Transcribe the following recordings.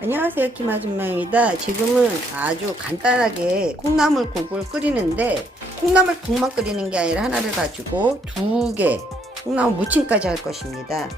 안녕하세요 김 아줌마입니다. 지금은 아주 간단하게 콩나물국을 끓이는데 콩나물국만 끓이는 게 아니라 하나를 가지고 두 개 콩나물 무침까지 할 것입니다.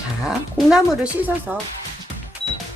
자 콩나물을 씻어서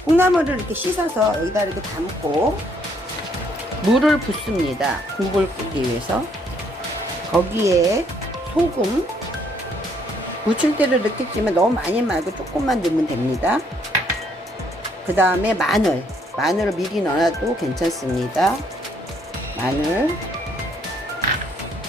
콩나물을 이렇게 씻어서 여기다 이렇게 담고 물을 붓습니다. 국을 끓기 위해서. 거기에 소금 무칠 때도 넣겠지만 너무 많이 말고 조금만 넣으면 됩니다. 그 다음에 마늘. 마늘을 미리 넣어도 괜찮습니다. 마늘.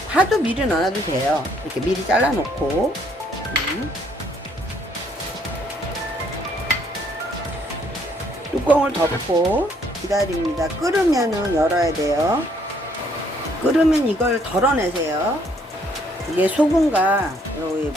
파도 미리 넣어도 돼요. 이렇게 미리 잘라놓고. 음. 뚜껑을 덮고 기다립니다. 끓으면은 열어야 돼요. 끓으면 이걸 덜어내세요. 이게 소금과 여기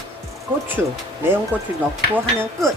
고추, 매운 고추 넣고 하면 끝.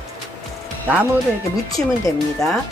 나물을 이렇게 무치면 됩니다.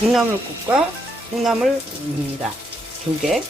콩나물국과 콩나물입니다. 두 개.